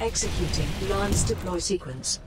Executing Lance deploy sequence.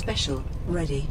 Special ready.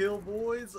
Kill, boys.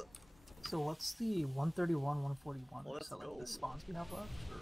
So what's the 131, 141? Let's Is that like go. the spawns we have left? Or...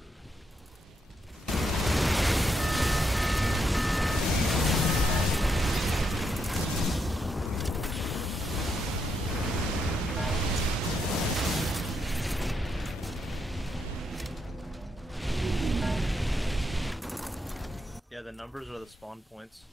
Yeah, the numbers are the spawn points.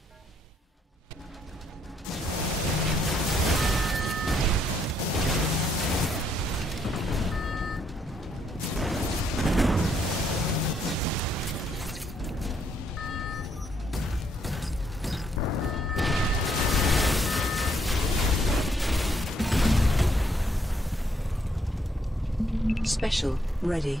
Special ready.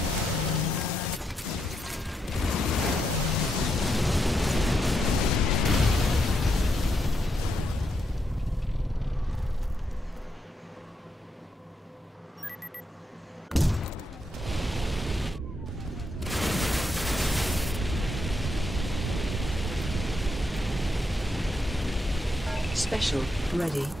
Special ready.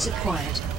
Base acquired.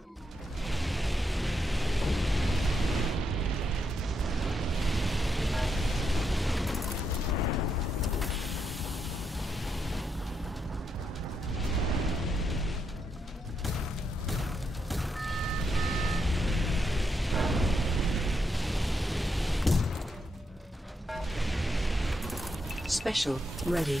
Special ready.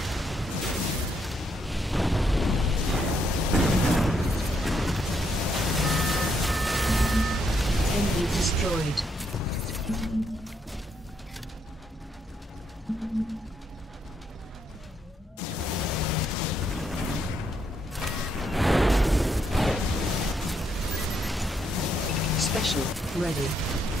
Special ready.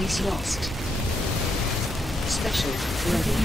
Base lost. Special ready.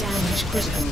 Damage critical.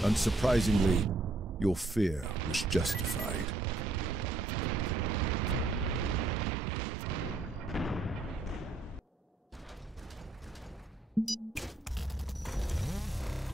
Unsurprisingly, your fear was justified.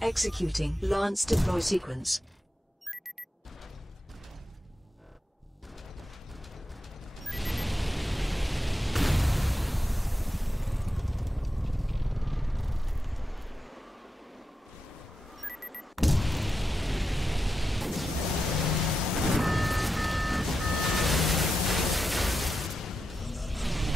Executing Lance deploy sequence.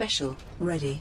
Special ready.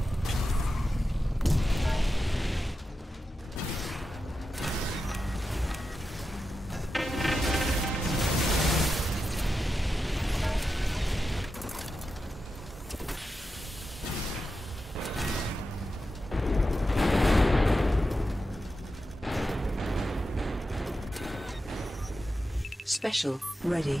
Special ready.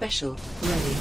Special ready.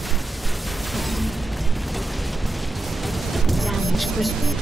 Damage critical.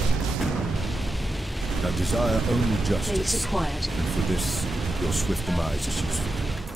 I desire only Base justice, acquired. and for this, your swift demise is useful.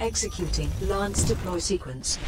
Executing Lance deploy sequence.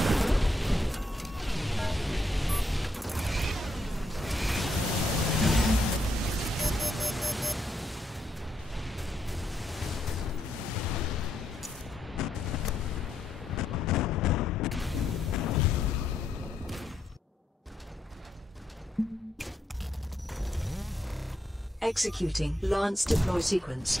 Executing Lance deploy sequence.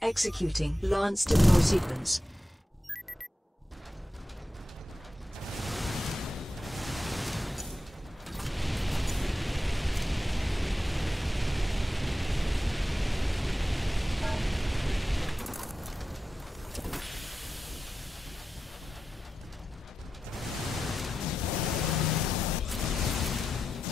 Executing Lance deploy sequence.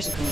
Critical.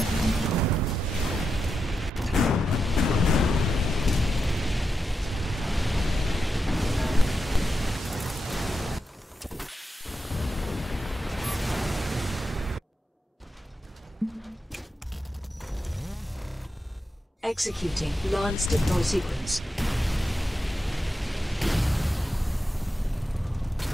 Executing Lance deploy sequence.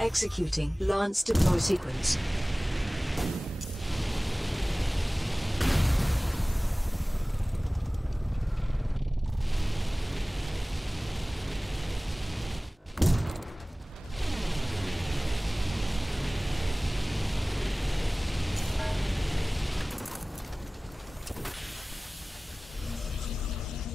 Executing Lance deploy sequence.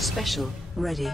Special ready.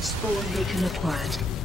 Spawn beacon acquired.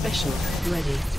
Special ready.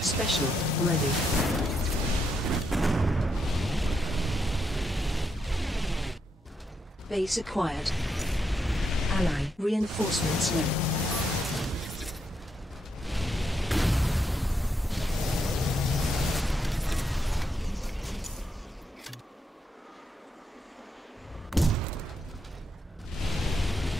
Special ready. Base acquired. Ally reinforcements low.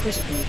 Damage critical.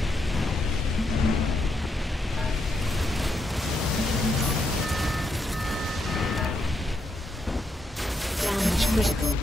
Damage critical.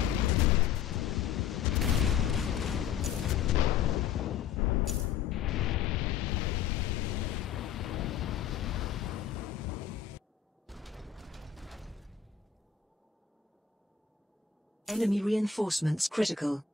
Enemy reinforcements critical.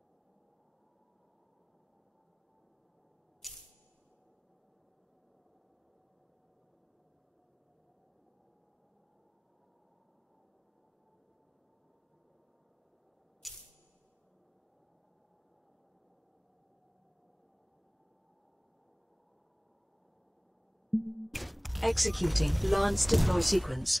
Executing Lance deploy sequence.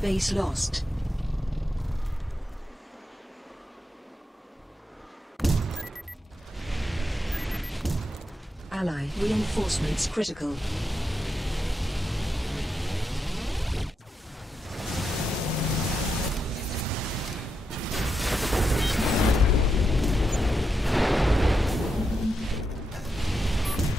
Base lost. Ally reinforcements critical.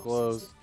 Close.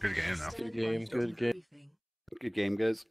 Good game, though. Good game, good game. Good game, guys.